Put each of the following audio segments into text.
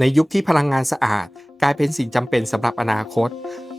ในยุคที่พลังงานสะอาด กลายเป็นสิ่งจำเป็นสำหรับอนาคต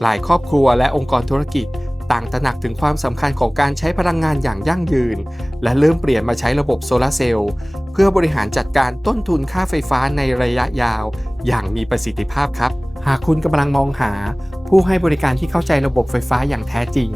หลายครอบครัวและองค์กรธุรกิจ ต่างตระหนักถึงความสำคัญของการใช้พลังงานอย่างยั่งยืน และเริ่มเปลี่ยนมาใช้ระบบโซลาร์เซลล์เพื่อบริหารจัดการต้นทุนค่าไฟฟ้าในระยะยาว อย่างมีประสิทธิภาพครับ หากคุณกำลังมองหา ผู้ให้บริการที่เข้าใจระบบไฟฟ้าอย่างแท้จริง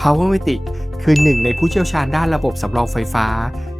Powermatic คือหนึ่งในผู้เชี่ยวชาญด้านระบบสำรองไฟฟ้า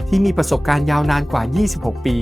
ที่มีประสบการณ์ยาวนานกว่า 26 ปี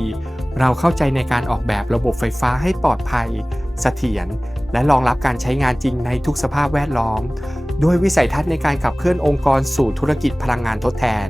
เราเข้าใจในการออกแบบระบบไฟฟ้าให้ปลอดภัยเสถียรและรองรับการใช้งานจริงในทุกสภาพแวดล้อม ด้วยวิสัยทัศน์ในการขับเคลื่อนองค์กรสู่ธุรกิจพลังงานทดแทน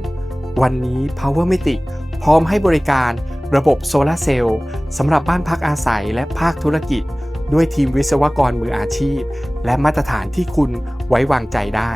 วันนี้ Powermatic พร้อมให้บริการระบบโซลาร์เซลล์สำหรับบ้านพักอาศัยและภาคธุรกิจ ด้วยทีมวิศวกรมืออาชีพ และมาตรฐานที่คุณไว้วางใจได้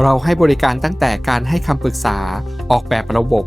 เราให้บริการตั้งแต่การให้คำปรึกษาออกแบบระบบ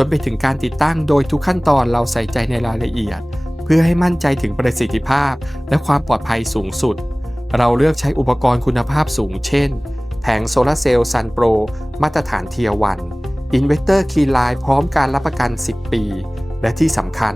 จนไปถึงการติดตั้งโดยทุกขั้นตอนเราใส่ใจในรายละเอียด เพื่อให้มั่นใจถึงประสิทธิภาพ และความปลอดภัยสูงสุด เราเลือกใช้อุปกรณ์คุณภาพสูงเช่น แผงโซลาร์เซลล์ซันโปรมาตรฐานเทียวันอินเวสเตอร์คีไลน์พร้อมการรับประกัน 10 ปี และที่สำคัญ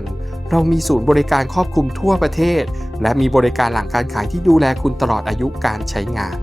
เรามีศูนย์บริการครอบคลุมทั่วประเทศ และมีบริการหลังการขายที่ดูแลคุณตลอดอายุการใช้งาน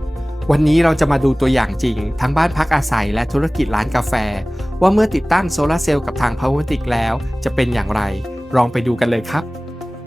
วันนี้เราจะมาดูตัวอย่างจริง ทั้งบ้านพักอาศัยและธุรกิจร้านกาแฟ ว่าเมื่อติดตั้งโซลาร์เซลล์กับทาง p o w e r t i c แล้ว จะเป็นอย่างไร ลองไปดูกันเลยครับ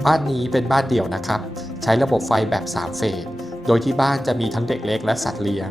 บ้านนี้เป็นบ้านเดี่ยวนะครับ ใช้ระบบไฟแบบ 3 เฟสโดยที่บ้านจะมีทั้งเด็กเล็กและสัตว์เลี้ยง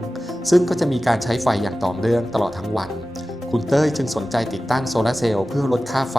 ซึ่งก็จะมีการใช้ไฟอย่างต่อเนื่องตลอดทั้งวัน คุณเต้ยจึงสนใจติดตั้งโซลาร์เซลล์เพื่อลดค่าไฟ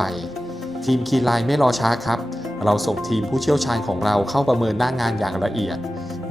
ทีมคีไลไม่รอช้าครับ เราส่งทีมผู้เชี่ยวชาญของเราเข้าประเมินหน้างานอย่างละเอียด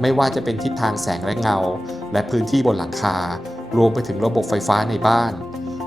ไม่ว่าจะเป็นทิศทางแสงและเงา และพื้นที่บนหลังคา รวมไปถึงระบบไฟฟ้าในบ้าน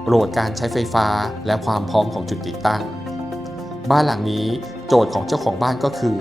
โหลดการใช้ไฟฟ้าและความพร้อมของจุดติดตั้ง บ้านหลังนี้โจทย์ของเจ้าของบ้านก็คือ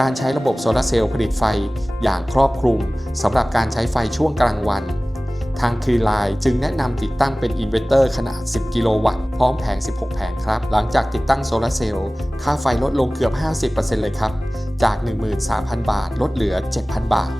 การใช้ระบบโซลาร์เซลล์ผลิตไฟอย่างครอบคลุมสำหรับการใช้ไฟช่วงกลางวัน ทางคีไลน์จึงแนะนำติดตั้งเป็นอินเวอร์เตอร์ขนาด 10 กิโลวัตต์ พร้อมแผง 16 แผงครับ หลังจากติดตั้งโซลาร์เซลล์ ค่าไฟลดลงเกือบ 50%เลยครับ จาก 13,000 บาท ลดเหลือ 7,000 บาท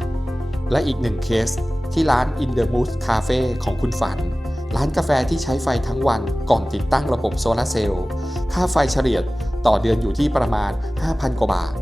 และอีกหนึ่งเคส ที่ร้าน In the Mood Cafe ของคุณฝัน ร้านกาแฟที่ใช้ไฟทั้งวันก่อนติดตั้งระบบโซลาร์เซลล์ ค่าไฟเฉลี่ยต่อเดือนอยู่ที่ประมาณ 5,000 กว่าบาท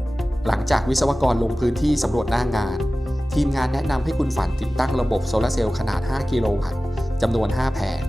หลังจากวิศวกรลงพื้นที่สำรวจหน้างาน ทีมงานแนะนำให้คุณฝันติดตั้งระบบโซลาร์เซลล์ขนาด 5 กิโลวัตต์จำนวน 5 แผง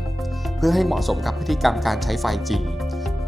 เพื่อให้เหมาะสมกับพฤติกรรมการใช้ไฟจริง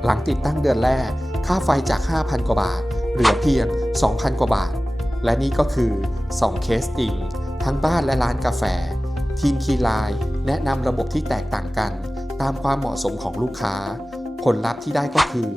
หลังติดตั้งเดือนแรก ค่าไฟจาก 5,000 กว่าบาท เหลือเพียง 2,000 กว่าบาท และนี่ก็คือ 2 เคสจริง ทั้งบ้านและร้านกาแฟ ทีมคีไลน์แนะนำระบบที่แตกต่างกัน ตามความเหมาะสมของลูกค้า ผลลัพธ์ที่ได้ก็คือ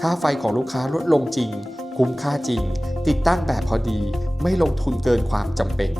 ค่าไฟของลูกค้าลดลงจริง คุ้มค่าจริง ติดตั้งแบบพอดี ไม่ลงทุนเกินความจำเป็น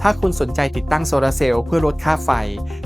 ถ้าคุณสนใจติดตั้งโซลาร์เซลล์เพื่อลดค่าไฟ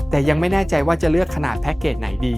แต่ยังไม่แน่ใจว่าจะเลือกขนาดแพ็กเกจไหนดี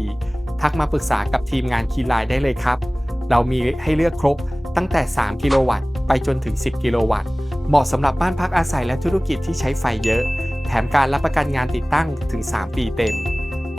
ทักมาปรึกษากับทีมงานคีไลน์ได้เลยครับ เรามีให้เลือกครบตั้งแต่ 3 กิโลวัตต์ไปจนถึง 10 กิโลวัตต์ เหมาะสำหรับบ้านพักอาศัยและธุรกิจที่ใช้ไฟเยอะ แถมการรับประกันงานติดตั้งถึง 3 ปีเต็ม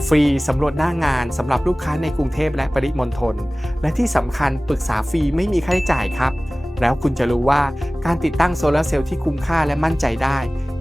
ฟรีสำรวจหน้างานสำหรับลูกค้าในกรุงเทพและปริมณฑล และที่สำคัญปรึกษาฟรีไม่มีค่าใช้จ่ายครับ แล้วคุณจะรู้ว่าการติดตั้งโซลาร์เซลล์ที่คุ้มค่าและมั่นใจได้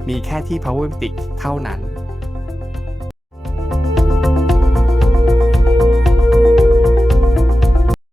มีแค่ที่ Power Matic เท่านั้น